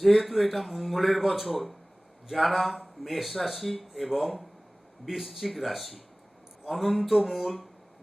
যেহেতু এটা মঙ্গলের বছর, যারা মেষ রাশি এবং বৃশ্চিক রাশি, অনন্ত মূল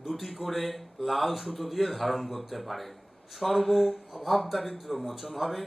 দুটি করে লাল সুতো দিয়ে ধারণ করতে পারেন সর্ব অভাব দারিদ্র মোচন হবে।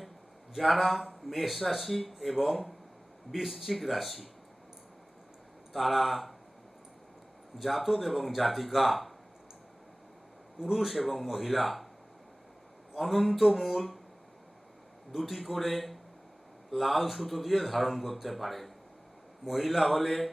যারা মেষ রাশি এবং বৃশ্চিক রাশি, তারা জাতক এবং জাতিকা, পুরুষ এবং মহিলা, অনন্ত মূল দুটি করে লাল সুতো দিয়ে ধারণ করতে পারেন মহিলা হলে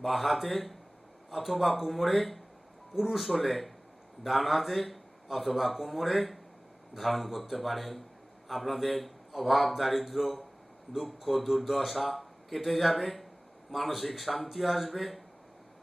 বা হাতে অথবা কোমরে, পুরুষ হলে ডান হাতে অথবা কোমরে ধারণ করতে পারেন আপনাদের অভাব, দারিদ্র, দুঃখ, দুর্দশা কেটে যাবে, মানসিক শান্তি আসবে।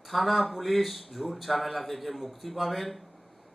থানা, পুলিশ ঝুট ঝামেলা থেকে মুক্তি পাবেন।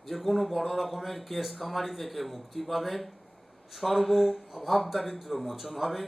যে কোনো বড় রকমের কেস কামারি থেকে মুক্তি পাবেন। সর্ব অভাব দারিদ্র মোচন হবে।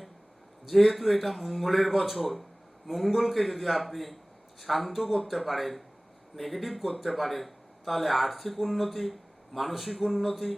যেহেতু এটা মঙ্গলের বছর, মঙ্গলকে যদি আপনি শান্ত করতে পারেন নেগেটিভ করতে পারেন, তাহলে আর্থিক উন্নতি, মানসিক উন্নতি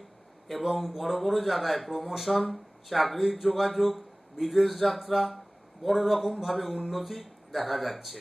এবং বড় বড় জায়গায় প্রমোশন চাকরির যোগাযোগ, বিদেশ যাত্রা, বড় রকমভাবে উন্নতি দেখা যাচ্ছে।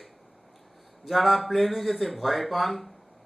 যারা প্লেনে যেতে ভয় পান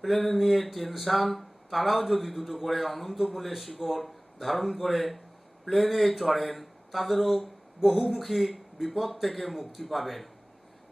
প্লেনে নিয়ে টেনশান তারাও যদি দুটো করে অনন্ত বলে শিকড় ধারণ করে প্লেনে চড়েন, তাদেরও বহুমুখী বিপদ থেকে মুক্তি পাবেন।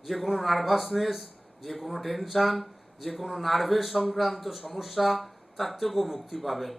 যে কোনো নার্ভাসনেস, যে কোনো টেনশান, যে কোনো নার্ভের সংক্রান্ত সমস্যা, তার থেকেও মুক্তি পাবেন।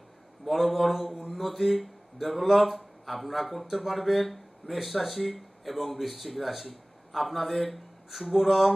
বড় বড় উন্নতি ডেভেলপ আপনারা করতে পারবেন মেষ রাশি এবং বৃশ্চিক রাশি। আপনাদের শুভ রং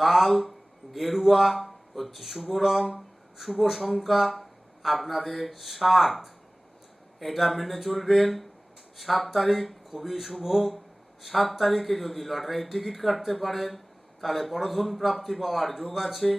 লাল, গেরুয়া, হচ্ছে শুভ রং, শুভ সংখ্যা আপনাদের সাত। এটা মেনে চলবেন। সাত তারিখ খুবই শুভ। সাত তারিখে যদি লটারির টিকিট কাটতে পারেন, তাহলে পরধন প্রাপ্তি পাওয়ার যোগ আছে।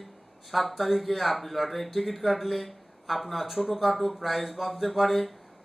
সাত তারিখে আপনি লটারির টিকিট কাটলে আপনার ছোটোখাটো প্রাইজ বাঁধতে পারে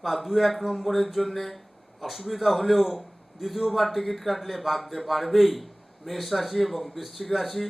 বা দু এক নম্বরের জন্যে অসুবিধা হলেও দ্বিতীয়বার টিকিট কাটলে বাঁধতে পারবেই। মেষ রাশি এবং বৃশ্চিক রাশি,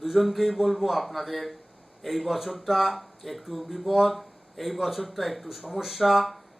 দুজনকেই বলব আপনাদের এই বছরটা একটু বিপদ, এই বছরটা একটু সমস্যা।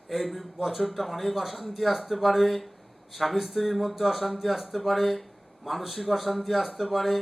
এই বছরটা অনেক অশান্তি আসতে পারে, স্বামী স্ত্রীর মধ্যে অশান্তি আসতে পারে, মানসিক অশান্তি আসতে পারে,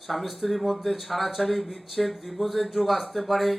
স্বামী স্ত্রীর মধ্যে ছাড়াছাড়ি, বিচ্ছেদ দিবসের যোগ আসতে পারে।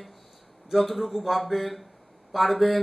যতটুকু ভাববেন, পারবেন,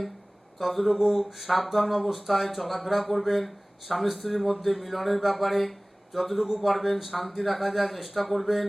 ততটুকু সাবধান অবস্থায় চলাফেরা করবেন স্বামী স্ত্রীর মধ্যে মিলনের ব্যাপারে। যতটুকু পারবেন, শান্তি রাখা যায়, চেষ্টা করবেন।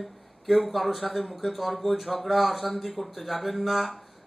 কেউ কারোর সাথে মুখে তর্ক, ঝগড়া, অশান্তি করতে যাবেন না।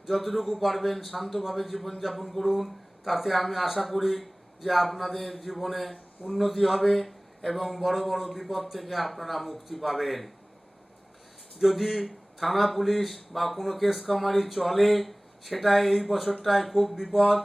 যতটুকু পারবেন, শান্তভাবে জীবনযাপন করুন। তাতে আমি আশা করি যে আপনাদের জীবনে উন্নতি হবে এবং বড় বড় বিপদ থেকে আপনারা মুক্তি পাবেন। যদি থানা পুলিশ বা কোনো কেস কামারি চলে, সেটা এই বছরটায় খুব বিপদ।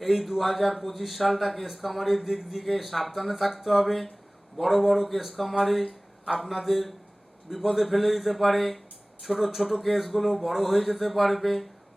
এই দু হাজার পঁচিশ সালটা কেস কামারির দিক দিকে সাবধানে থাকতে হবে। বড় বড় কেস কামারি আপনাদের বিপদে ফেলে দিতে পারে। ছোট ছোট কেসগুলো বড় হয়ে যেতে পারবে।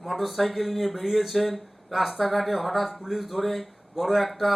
মোটর সাইকেল নিয়ে বেরিয়েছেন। রাস্তাঘাটে হঠাৎ পুলিশ ধরে বড় একটা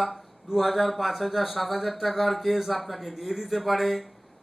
দু হাজার, পাঁচ হাজার, সাত হাজার টাকার কেস আপনাকে দিয়ে দিতে পারে।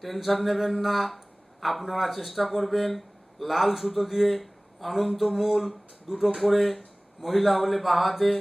টেনশন নেবেন না, আপনারা চেষ্টা করবেন লাল সুতো দিয়ে অনন্তমূল দুটো করে মহিলা হলে বাঁ হাতে,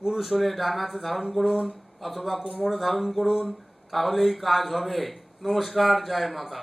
পুরুষ হলে ডান হাতে ধারণ করুন অথবা কোমরে ধারণ করুন, তাহলেই কাজ হবে। নমস্কার, জয় মাতা।